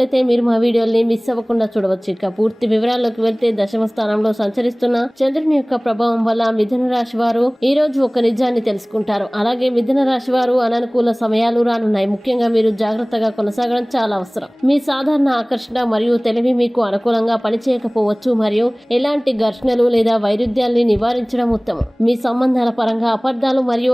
చేసినట్లయితే మీరు మా వీడియోల్ని మిస్ అవ్వకుండా చూడవచ్చు. ఇక పూర్తి వివరాల్లోకి వెళ్తే దశమ స్థానంలో సంచరిస్తున్న చంద్రుని యొక్క ప్రభావం వల్ల మిథున రాశి వారు ఈ రోజు ఒక నిజాన్ని తెలుసుకుంటారు. అలాగే మిథున రాశి వారు అననుకూల సమయాలు రానున్నాయి. ముఖ్యంగా మీరు జాగ్రత్తగా కొనసాగడం చాలా అవసరం. మీ సాధారణ ఆకర్షణ మరియు తెలివి మీకు అనుకూలంగా పనిచేయకపోవచ్చు. మరియు ఎలాంటి ఘర్షణలు లేదా వైరుధ్యాల్ని నివారించడం ఉత్తమం. మీ సంబంధాల పరంగా అపార్థాలు మరియు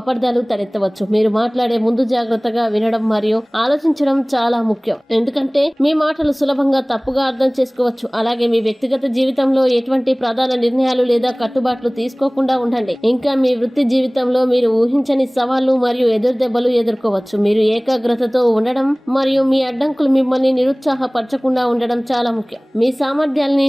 అపార్థాలు తలెత్తవచ్చు. మీరు మాట్లాడే ముందు జాగ్రత్తగా వినడం మరియు ఆలోచించడం చాలా ముఖ్యం. ఎందుకంటే మీ మాటలు సులభంగా తప్పుగా అర్థం చేసుకోవచ్చు. అలాగే మీ వ్యక్తిగత జీవితంలో ఎటువంటి ప్రధాన నిర్ణయాలు లేదా కట్టుబాట్లు తీసుకోకుండా ఉండండి. ఇంకా మీ వృత్తి జీవితంలో మీరు ఊహించని సవాళ్ళు మరియు ఎదురు దెబ్బలు ఎదుర్కోవచ్చు. మీరు ఏకాగ్రతతో ఉండడం మరియు మీ అడ్డంకులు మిమ్మల్ని నిరుత్సాహపరచకుండా ఉండడం చాలా ముఖ్యం. మీ సామర్థ్యాల్ని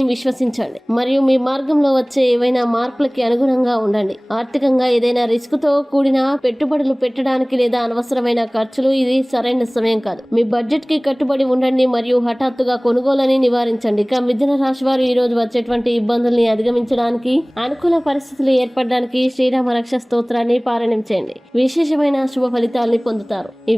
విశ్వసించండి. మరియు మీ మార్గంలో వచ్చే ఏవైనా మార్పులకి అనుగుణంగా ఉండండి. ఆర్థికంగా ఏదైనా రిస్క్తో కూడిన పెట్టుబడులు పెట్టడానికి లేదా అనవసరమైన ఖర్చులు ఇది సరైన సమయం కాదు. మీ బడ్జెట్కి కట్టుబడి ఉండండి మరియు హఠాత్తుగా కొనుగోలని నివారించండి. ఇక మిథున రాశి వారు ఈ రోజు వచ్చేటువంటి ఇబ్బందుల్ని అధిగమించడానికి అనుకూల పరిస్థితులు ఏర్పడడానికి శ్రీరామ రక్ష స్తోత్రాన్ని పారాయణం చేయండి. విశేషమైన శుభ ఫలితాల్ని పొందుతారు. ఈ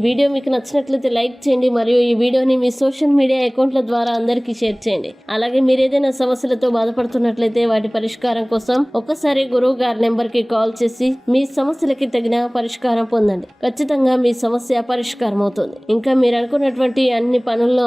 వీడియో మీకు నచ్చినట్లయితే లైక్ చేయండి మరియు ఈ వీడియోని మీ సోషల్ మీడియా అకౌంట్ల ద్వారా అందరికీ షేర్ చేయండి. అలాగే మీరు ఏదైనా సమస్యలతో బాధపడుతున్నట్లయితే వాటి పరిష్కారం కోసం ఒక్కసారి గురువు గారి నెంబర్కి కాల్ చేసి మీ సమస్యలకి తగిన పరిష్కారం పొందండి. ఖచ్చితంగా మీ సమస్య పరిష్కారం అవుతుంది ఇంకా మీరు అనుకున్నటువంటి అన్ని పనుల్లో